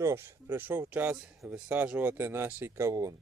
Що ж, прийшов час висаджувати наш кавун.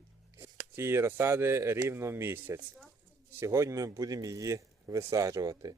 Цієї розсади рівно місяць. Сьогодні ми будемо її висаджувати.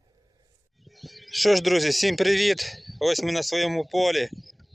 Що ж, друзі, всім привіт! Ось ми на своєму полі.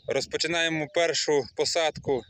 Розпочинаємо першу посадку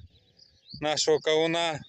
нашого кавуна.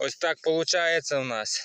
Ось так виходить у нас.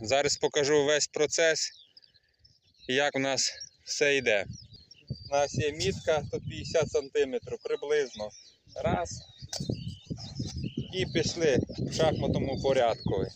Зараз покажу весь процес, як у нас все йде. У нас є мітка тут 50 см приблизно. Раз. І пішли в шахматному порядку.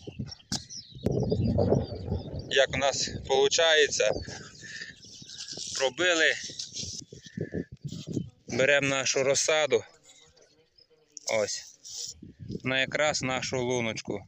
Як у нас виходить, пробили, беремо нашу розсаду. Ось. На якраз нашу луночку.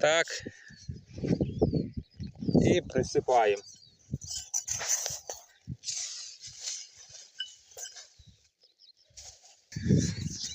Так. І присипаємо.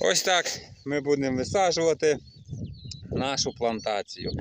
Ось так ми будемо висаджувати нашу плантацію.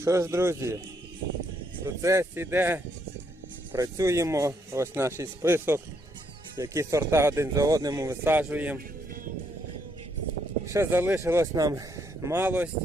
Що ж, друзі, процес іде, працюємо, ось наш список, які сорта один за одним висаджуємо. Ще залишилось нам малость.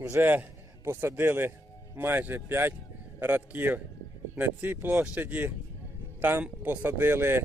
Вже посадили майже 5 радків на цій площаді. Там посадили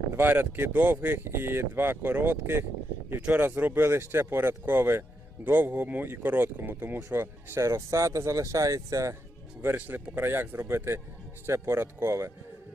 два рядки довгих і два коротких. І вчора зробили ще порядкове довгому і короткому, тому що ще розсада залишається. Вирішили по краях зробити ще порядкове.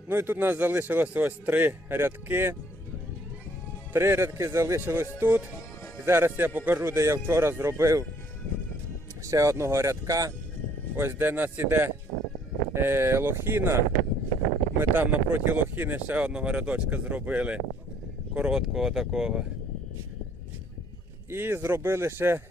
Ну і тут у нас залишилось ось три рядки. Три рядки залишилось тут. Зараз я покажу, де я вчора зробив ще одного рядка. Ось де нас іде е, лохіна. Ми там напроти лохіни ще одного рядочка зробили. Короткого такого. І зробили ще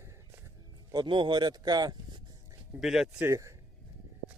одного рядка біля цих.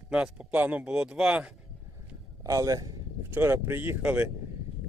Нас по плану було два, але вчора приїхали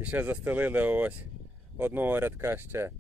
і ще застелили ось одного рядка ще.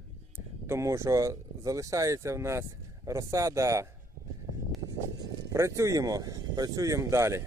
Тому що залишається в нас розсада. Працюємо, працюємо далі.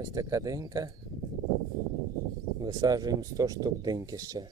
Ось така динька. Висаджуємо 100 штук диньки ще.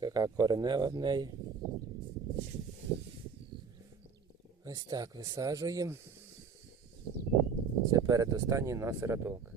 Така коренева в неї. Ось так висаджуємо. Це передостанній нас рядок.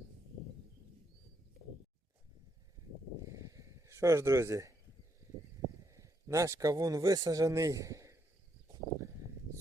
Що ж, друзі, наш кавун висаджений.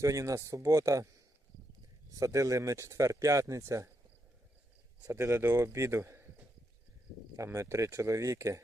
Сьогодні у нас субота. Садили ми четвер-п'ятниця. Садили до обіду. Там ми три чоловіки.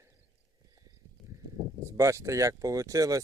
Бачите, як вийшло.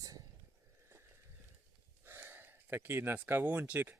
Такий у нас кавунчик.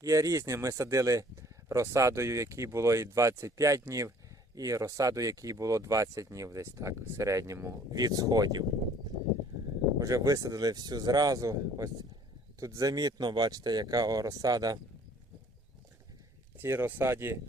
Є різні. Ми садили розсадою, якій було і 25 днів, і розсаду, якій було 20 днів, десь так, в середньому, від сходів. Вже висадили всю зразу. Ось тут замітно, бачите, яка розсада. Цій розсаді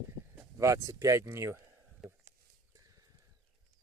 25 днів.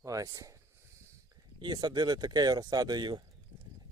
Ось. І садили такою розсадою,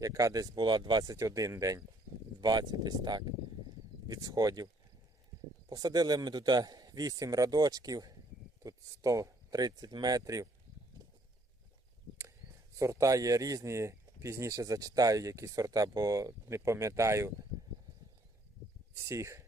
яка десь була 21 день. 20 десь так. Від сходів. Посадили ми тут 8 радочків, тут 130 метрів. Сорта є різні, пізніше зачитаю, які сорта, бо не пам'ятаю всіх.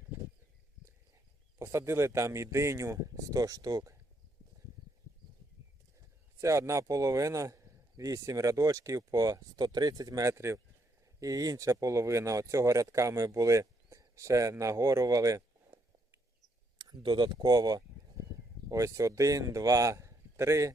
Посадили там і диню 100 штук. Це одна половина, 8 рядочків по 130 метрів. І інша половина оцього рядка ми були ще нагорували додатково. Ось один, два, три.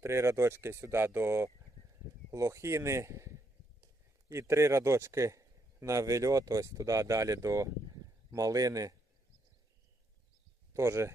Три рядочки сюди до лохіни. І три рядочки на вильот, ось туди далі до малини. Теж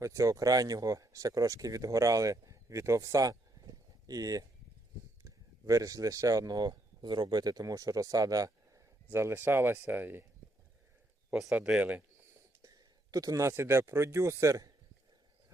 оцього крайнього ще трошки відгорали від овса і вирішили ще одного зробити, тому що розсада залишалася і посадили. Тут у нас йде продюсер,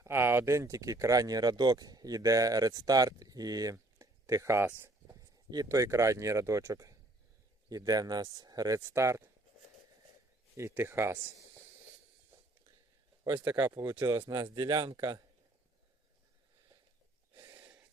а один тільки крайній радок йде Start і Техас. І той крайній радочок іде в нас Start і Техас. Ось така вийшла у нас ділянка.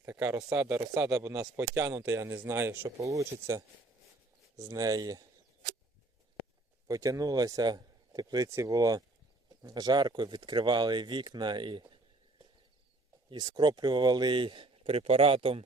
Така розсада. Розсада у нас потягнута, я не знаю, що вийде з неї. Потягнулася, в теплиці було жарко, відкривали вікна і, і скроплювали препаратом,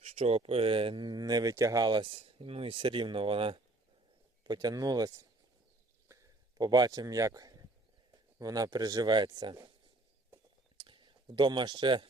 щоб е, не витягалась. Ну і все рівно вона потягнулась. Побачимо, як вона приживеться. Вдома ще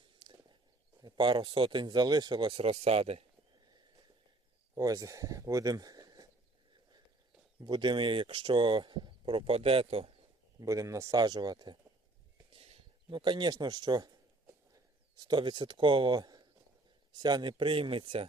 пару сотень залишилось розсади. Ось будемо, будемо, якщо пропаде, то будемо насаджувати. Ну, звісно, що 100% вся не прийметься,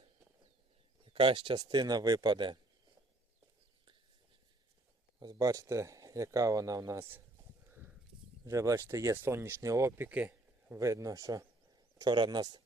якась частина випаде. Ось бачите, яка вона у нас. Вже бачите, є сонячні опіки. Видно, що вчора у нас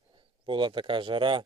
була така жара.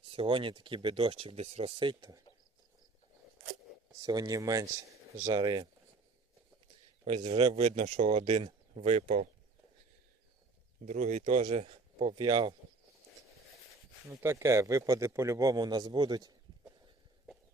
Сьогодні такий би дощик десь росить, то сьогодні менш жари. Ось вже видно, що один випав. Другий теж пов'яв. Ну таке, випади по-любому у нас будуть.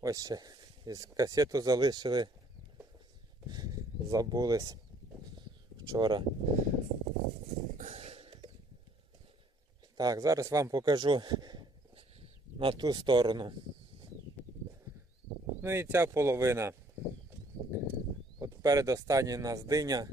Ось ще із касету залишили. Забулись вчора. Так, зараз вам покажу на ту сторону. Ну і ця половина. От передостанній у нас диня.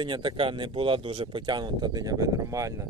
Диня така не була дуже потягнута, диня би нормальна.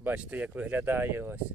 Бачите, як виглядає ось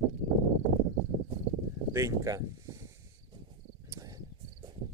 динька.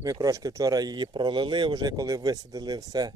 Ми трошки вчора її пролили вже, коли висадили все.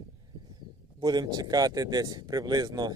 Будемо чекати десь приблизно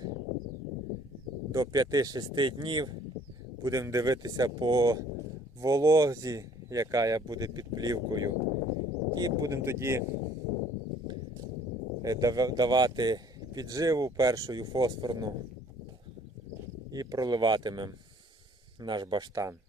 до 5-6 днів. Будемо дивитися по волозі, яка буде під плівкою. І будемо тоді е, давати підживу першою фосфорну і проливатимемо наш баштан.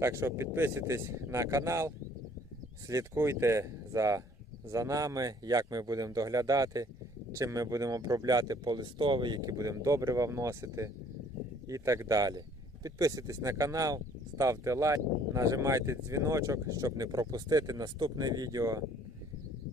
Так що підписуйтесь на канал, слідкуйте за, за нами, як ми будемо доглядати, чим ми будемо обробляти полистовий, які будемо добрива вносити і так далі. Підписуйтесь на канал, ставте лайк, нажимайте дзвіночок, щоб не пропустити наступне відео.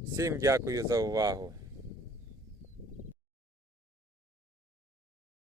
Всім дякую за увагу!